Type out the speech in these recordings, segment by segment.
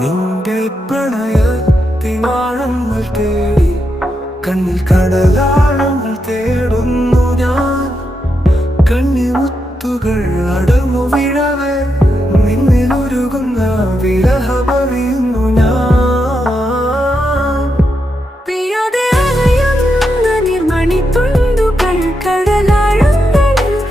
നിന്റെ പ്രണയത്തിനാഴങ്ങൾ തേടി കണ്ണിൽ കടലാഴങ്ങൾ തേടി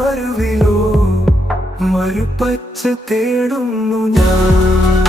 മരുവിലോ മരുപ്പച്ച തേടുന്നു ഞാൻ.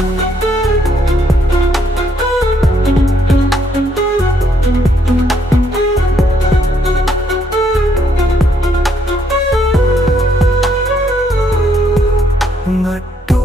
നട്ടു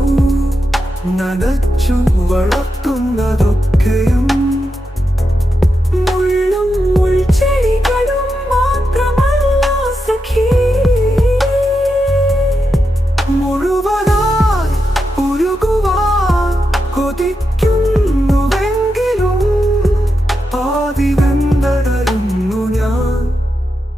നനച്ചു വളർത്തുന്നതൊക്കെ